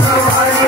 बहुत